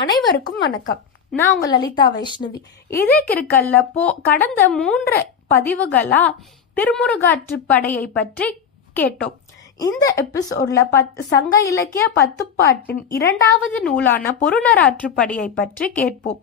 அனைவருக்கும் வணக்கம். நான் உங்கள் லலிதா வைஷ்ணவி. இதே கிருக்கல்ல போ கடந்த மூன்று பதிவுகளா திருமுருகாற்று படையை பற்றி கேட்டோம். இந்த எபிசோட்ல பத் சங்க இலக்கிய பத்துப்பாட்டின் இரண்டாவது நூலான பொருளராற்று படையை பற்றி கேட்போம்.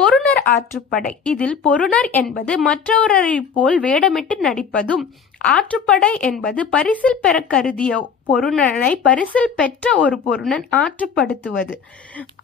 பொருணர் ஆற்றுப்படை. இதில் பொருணர் என்பது மற்றவரை போல் வேடமிட்டு நடிப்பதும் ஆற்றுப்படை என்பது பரிசில் பெற கருதிய பொருணனை பரிசில் பெற்ற ஒரு பொருணன் ஆற்றுப்படுத்துவது.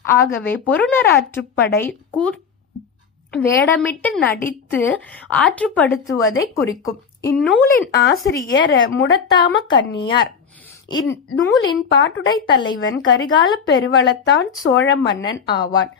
ஆகவே பொருணர் ஆற்றுப்படை கூ வேடமிட்டு நடித்து ஆற்றுப்படுத்துவதை குறிக்கும். இந்நூலின் ஆசிரியர் முடத்தாம கன்னியார். இந்நூலின் பாட்டுடை தலைவன் கரிகால பெருவளத்தான் சோழ மன்னன் ஆவான்.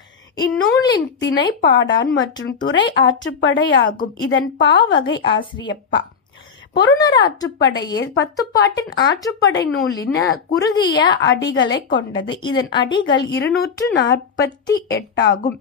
இந்நூலின் திணை பாடான் மற்றும் துறை ஆற்றுப்படை ஆகும் இதன் பாவகை ஆசிரியப்பா. பொருணர் ஆற்றுப்படையே பத்துப்பாட்டின் ஆற்றுப்படை நூலின் குறுகிய அடிகளை கொண்டது. இதன் அடிகள் இருநூற்று நாற்பத்தி எட்டாகும்.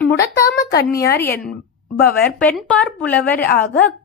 முடத்தாம கன்னியார் என்பவர் பெண்பார் புலவர் ஆக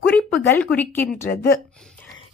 குறிப்புகள் குறிக்கின்றது.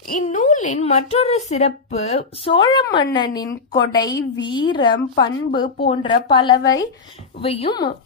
இந்நூலின் மற்றொரு சிறப்பு சோழ மன்னனின் கொடை வீரம் பண்பு போன்ற பலவையும்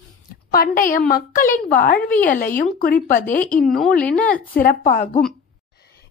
பண்டைய மக்களின் வாழ்வியலையும் குறிப்பதே இந்நூலின் சிறப்பாகும்.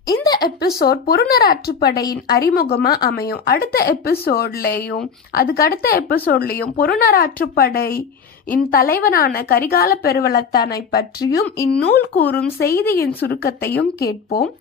இந்த எபிசோட் பொருணராற்றுப்படையின் அறிமுகமா அமையும். அடுத்த எபிசோட்லயும் அதுக்கு அடுத்த எபிசோட்லயும் பொருணராற்றுப்படை தலைவனான கரிகால பெருவளத்தானை பற்றியும் இந்நூல் கூறும் செய்தியின் சுருக்கத்தையும் கேட்போம்.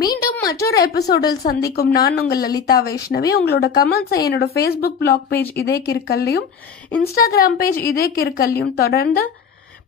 மீண்டும் மற்றொரு எபிசோடில் சந்திக்கும். நான் உங்கள் லலிதா வைஷ்ணவி. உங்களோட கமெண்ட்ஸை என்னோட ஃபேஸ்புக் பிளாக் பேஜ் இதே கிருக்கல்லையும் இன்ஸ்டாகிராம் பேஜ் இதே கிருக்கல்லையும் தொடர்ந்து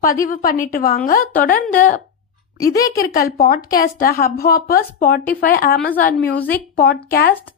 பதிவு பண்ணிட்டு வாங்க. தொடர்ந்து இதே கிருக்கல் பாட்காஸ்ட்டை Hubhopper Spotify Amazon music podcast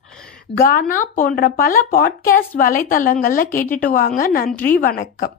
Gaana போன்ற பல பாட்காஸ்ட் வலைத்தளங்களில் கேட்டுட்டு வாங்க. நன்றி வணக்கம்.